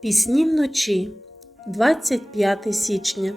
Пісні вночі, 25 січня.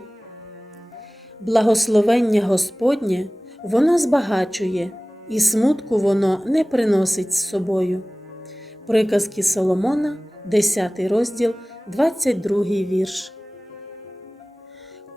Благословення Господнє воно збагачує, і смутку воно не приносить з собою. Приказки Соломона, 10 розділ, 22 вірш.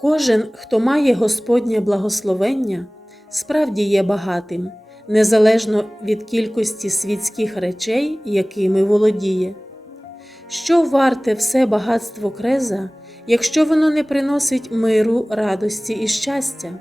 Кожен, хто має Господнє благословення, справді є багатим, незалежно від кількості світських речей, якими володіє. Що варте все багатство креза, якщо воно не приносить миру, радості і щастя?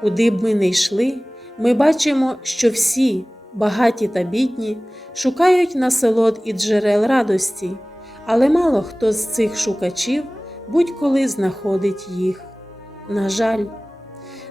Куди б ми не йшли, ми бачимо, що всі, багаті та бідні, шукають насолод і джерел радості, але мало хто з цих шукачів будь-коли знаходить їх. На жаль,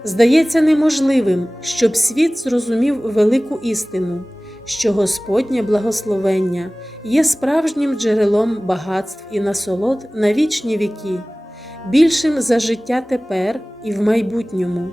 здається неможливим, щоб світ зрозумів велику істину, що Господнє благословення є справжнім джерелом багатств і насолод на вічні віки, більшим за життя тепер і в майбутньому.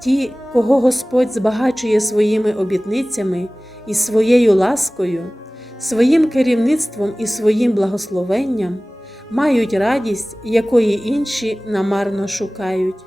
Ті, кого Господь збагачує своїми обітницями і своєю ласкою, своїм керівництвом і своїм благословенням, мають радість, якої інші намарно шукають.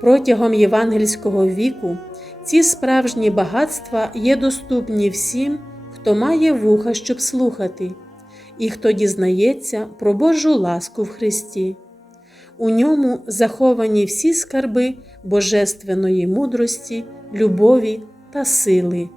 Протягом євангельського віку ці справжні багатства є доступні всім, хто має вуха, щоб слухати, і хто дізнається про Божу ласку в Христі. У ньому заховані всі скарби божественної мудрості, любові та сили.